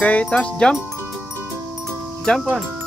Okay, tapos jump. Jump on.